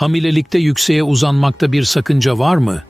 Hamilelikte yükseğe uzanmakta bir sakınca var mı?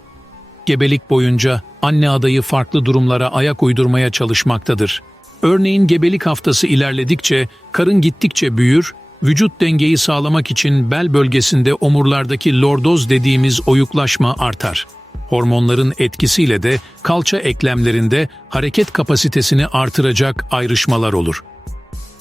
Gebelik boyunca anne adayı farklı durumlara ayak uydurmaya çalışmaktadır. Örneğin gebelik haftası ilerledikçe karın gittikçe büyür, vücut dengeyi sağlamak için bel bölgesinde omurlardaki lordoz dediğimiz oyuklaşma artar. Hormonların etkisiyle de kalça eklemlerinde hareket kapasitesini artıracak ayrışmalar olur.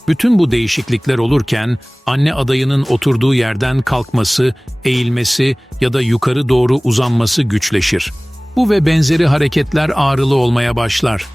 Bütün bu değişiklikler olurken anne adayının oturduğu yerden kalkması, eğilmesi ya da yukarı doğru uzanması güçleşir. Bu ve benzeri hareketler ağrılı olmaya başlar.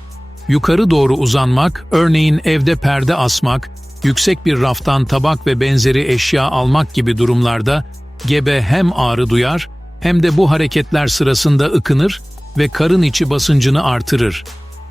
Yukarı doğru uzanmak, örneğin evde perde asmak, yüksek bir raftan tabak ve benzeri eşya almak gibi durumlarda gebe hem ağrı duyar hem de bu hareketler sırasında ıkınır ve karın içi basıncını artırır.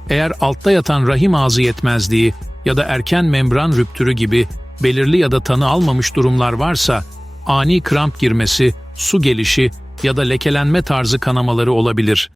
Eğer altta yatan rahim ağzı yetmezliği ya da erken membran rüptürü gibi belirli ya da tanı almamış durumlar varsa, ani kramp girmesi, su gelişi ya da lekelenme tarzı kanamaları olabilir.